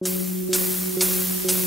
Música